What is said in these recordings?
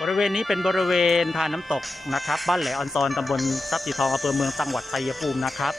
บริเวณนี้เป็นบริเวณทานน้ำตกนะครับ บ้านแหลออนซอนตำบลทรัพย์สีทองอำเภอเมืองจังหวัดชัยภูมินะครับ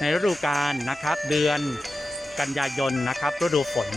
ในฤดูกาลนะครับ เดือนกันยายนนะครับฤดูฝน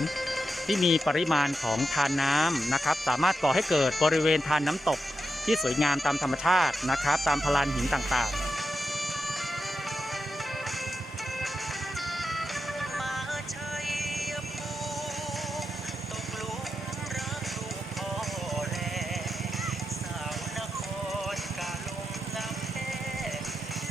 ที่มีปริมาณของทานน้ำนะครับ สามารถก่อให้เกิดบริเวณทานน้ำตกที่สวยงามตามธรรมชาตินะครับ ตามพลานหินต่างๆ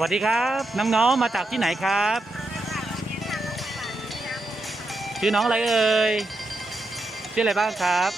วัสดีครับน้องๆมาจากที่ไหนครับ ชื่อน้องอะไรเอ่ยชื่ออะไรบ้างครับ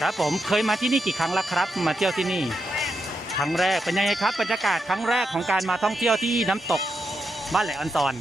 ครับผมเคยมาที่นี่กี่ครั้งแล้วครับ มาเที่ยวที่นี่ ครั้งแรกเป็นยังไงครับบรรยากาศครั้งแรกของการมาท่องเที่ยวที่น้ำตกบ้านแหลมอันซอน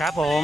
ครับผม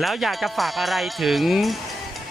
แล้วอยากจะฝากอะไรถึง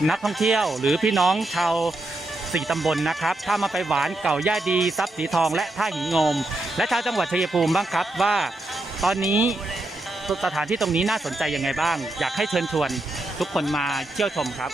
นักท่องเที่ยว หรือพี่น้องชาวสี่ตำบลนะครับ ถ้ามาไปหวานเก่าย่าดีทรัพย์สีทองและท่าหินงม และชาวจังหวัดชัยภูมิบ้างครับว่าตอนนี้สถานที่ตรงนี้น่าสนใจยังไงบ้าง อยากให้เชิญชวนทุกคนมาเที่ยวชมครับ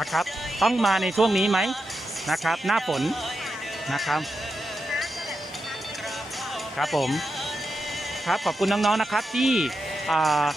นะครับ ต้องมาในช่วงนี้ไหมนะครับ หน้าฝนนะครับ ครับผมครับขอบคุณน้องๆนะครับที่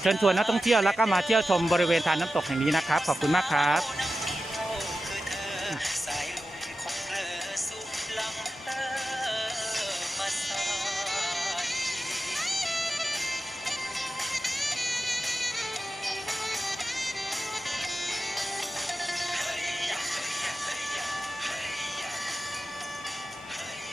เชิญชวนนักท่องเที่ยวแล้วก็มาเที่ยวชมบริเวณทานน้ำตกแห่งนี้นะครับ ขอบคุณมากครับ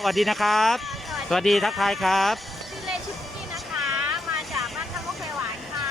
สวัสดีนะครับ สวัสดีทักทายครับ ชื่อเล่นชื่อปุ๊กกี้นะคะ มาจากบ้านท่ามุกไฟหวานค่ะ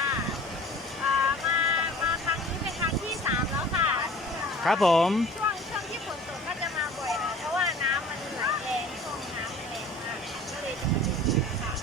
อ่ามามาครั้งนี้เป็นครั้งที่สามแล้วค่ะ ครับผมช่วงช่วงที่ฝนตกก็จะมาบ่อยหน่อยเพราะว่าน้ำมันไหลแรงช่วงน้ำแรงมากก็เลยจะมาดูค่ะ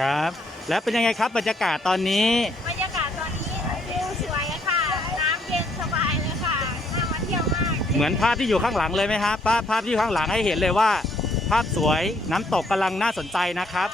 ครับ แล้วเป็นยังไงครับบรรยากาศตอนนี้ บรรยากาศตอนนี้วิวสวยอะค่ะ น้ำเย็นสบายเลยค่ะน่ามาเที่ยวมากเหมือนภาพที่อยู่ข้างหลังเลยไหมครับภาพภาพที่อยู่ข้างหลังให้เห็นเลยว่าภาพสวยน้ำตกกำลังน่าสนใจนะครับ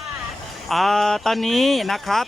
อตอนนี้นะครับ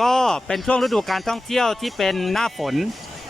ก็เป็นช่วงฤดูการท่องเที่ยวที่เป็นหน้าฝน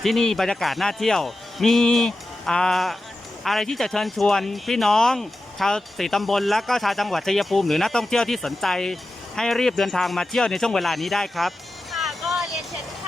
ที่นี่บรรยากาศน่าเที่ยว มีอ่าอะไรที่จะเชิญชวนพี่น้องชาวสี่ตำบลและก็ชาวจังหวัดชัยภูมิหรือนักท่องเที่ยวที่สนใจให้รีบเดินทางมาเที่ยวในช่วงเวลานี้ได้ครับ ค่ะก็เรียนเชิญทุกท่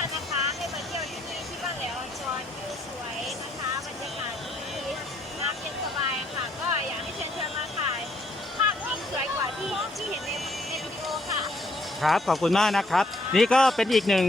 าน ครับ ขอบคุณมากนะครับ นี่ก็เป็นอีกหนึ่ง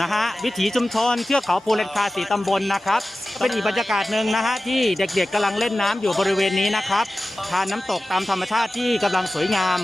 นะฮะวิถีชุมชนเทือกเขาภูเลนคาสีตำบลนะครับเป็นอีกบรรยากาศหนึ่งนะฮะที่เด็กๆกำลังเล่นน้ำอยู่บริเวณนี้นะครับทานน้ำตกตามธรรมชาติที่กำลังสวยงาม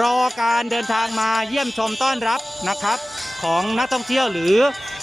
รอการเดินทางมาเยี่ยมชมต้อนรับนะครับ ของนักท่องเที่ยวหรือ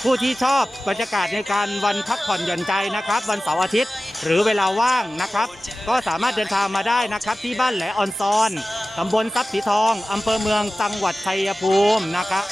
ผู้ที่ชอบบรรยากาศในการวันพักผ่อนหย่อนใจนะครับ วันเสาร์อาทิตย์ หรือเวลาว่างนะครับ ก็สามารถเดินทางมาได้นะครับที่บ้านแหลออนซอน ตำบลทรัพย์สีทอง อำเภอเมืองจังหวัดชัยภูมินะครับ